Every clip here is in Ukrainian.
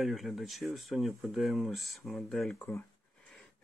Вітаю глядачів. Сьогодні подивимось модельку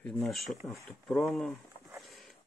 від нашого автопрому.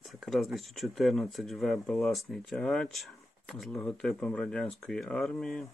Це якраз 214 В баласний тягач з логотипом Радянської армії.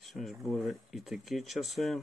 Що ж були і такі часи.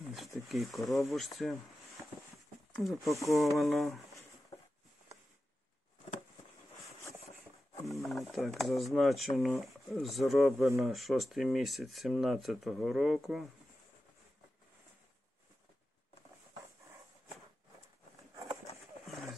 Ось в такій коробочці запаковано. Так, зазначено, зроблено 6 місяць 17-го року.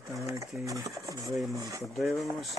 Давайте її виймемо, подивимось.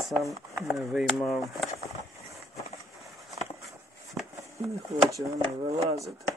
Сам не виймав. Не хоче вона вилазити.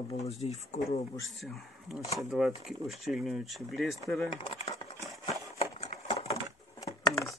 Сподобалось їй в коробочці. Ось два такі ущільнюючі блістери.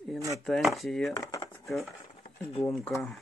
І на тенті є така гумка.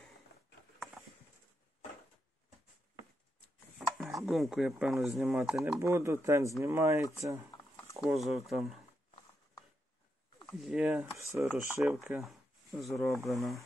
Гумку я певно знімати не буду, тент знімається, козов там є, все розшивка зроблена.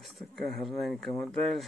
Ось така гарненька модель.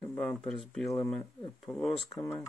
Бампер з білими полосками.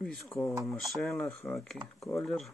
Військова машина, хакі колір.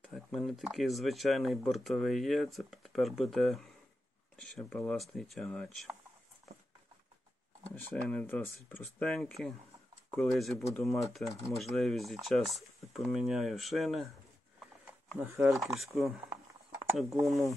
Так, в мене такий звичайний бортовий є. Це тепер буде ще баласний тягач. Машини досить простенькі. Колись буду мати можливість і час поміняю шини на харківську гуму.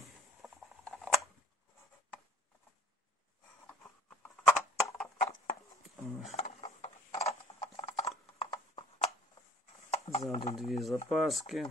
Ззаду дві запаски.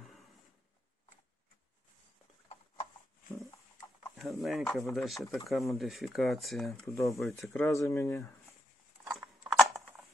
Гарненька буде ще така модифікація. Подобається крази мені.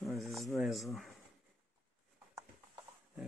Ось знизу.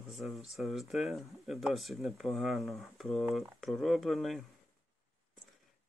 Завжди, досить непогано пророблений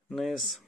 низ.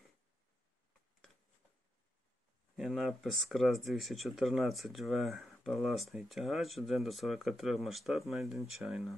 Є напис крас 214 В баласний тягач 1 до 43 масштаб Made in China.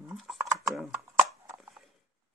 Ось така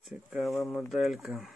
цікава моделька.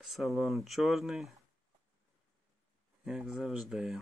Салон чорний, як завжди.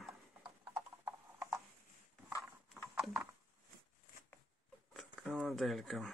Така моделька.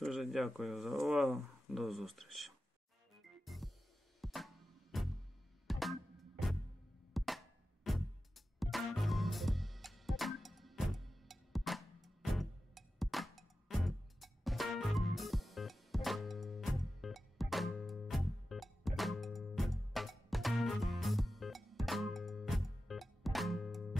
Дуже дякую за увагу. До зустрічі.